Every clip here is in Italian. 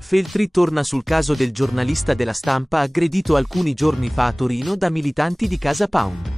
Feltri torna sul caso del giornalista della stampa aggredito alcuni giorni fa a Torino da militanti di Casa Pound.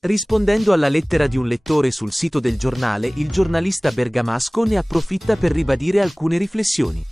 Rispondendo alla lettera di un lettore sul sito del giornale, il giornalista bergamasco ne approfitta per ribadire alcune riflessioni.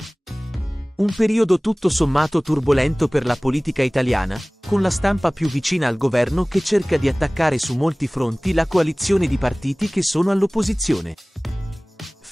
Un periodo tutto sommato turbolento per la politica italiana, con la stampa più vicina al governo che cerca di attaccare su molti fronti la coalizione di partiti che sono all'opposizione.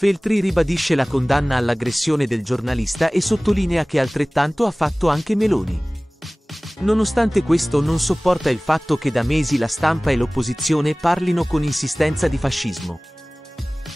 Feltri ribadisce la condanna all'aggressione del giornalista e sottolinea che altrettanto ha fatto anche Meloni. Nonostante questo non sopporta il fatto che da mesi la stampa e l'opposizione parlino con insistenza di fascismo.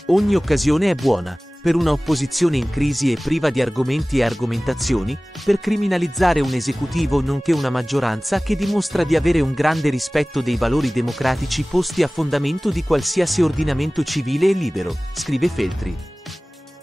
Ogni occasione è buona, per una opposizione in crisi e priva di argomenti e argomentazioni, per criminalizzare un esecutivo nonché una maggioranza che dimostra di avere un grande rispetto dei valori democratici posti a fondamento di qualsiasi ordinamento civile e libero, scrive Feltri.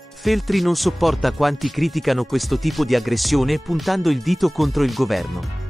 Feltri non sopporta quanti criticano questo tipo di aggressione puntando il dito contro il governo.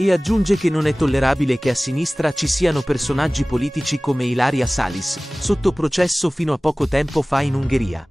E aggiunge che non è tollerabile che a sinistra ci siano personaggi politici come Ilaria Salis, sotto processo fino a poco tempo fa in Ungheria.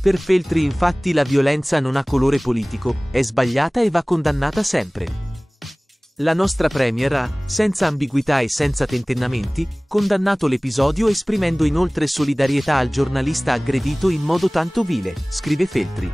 Per Feltri infatti la violenza non ha colore politico, è sbagliata e va condannata sempre. La nostra Premier ha, senza ambiguità e senza tentennamenti, condannato l'episodio esprimendo inoltre solidarietà al giornalista aggredito in modo tanto vile, scrive Feltri.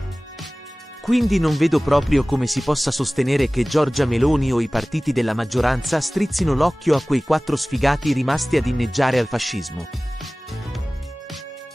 Quindi non vedo proprio come si possa sostenere che Giorgia Meloni o i partiti della maggioranza strizzino l'occhio a quei quattro sfigati rimasti ad inneggiare al fascismo.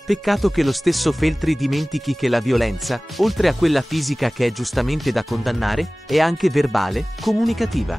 Peccato che lo stesso Feltri dimentichi che la violenza, oltre a quella fisica che è giustamente da condannare, è anche verbale, comunicativa.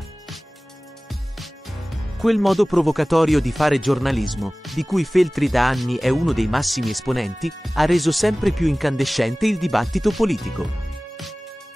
Quel modo provocatorio di fare giornalismo, di cui Feltri da anni è uno dei massimi esponenti, ha reso sempre più incandescente il dibattito politico.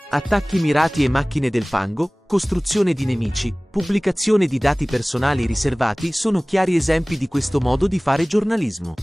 Attacchi mirati e macchine del fango, costruzione di nemici, pubblicazione di dati personali riservati sono chiari esempi di questo modo di fare giornalismo.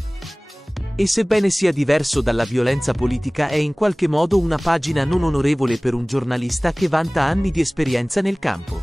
E sebbene sia diverso dalla violenza politica è in qualche modo una pagina non onorevole per un giornalista che vanta anni di esperienza nel campo.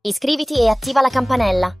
Iscriviti e attiva la campanella.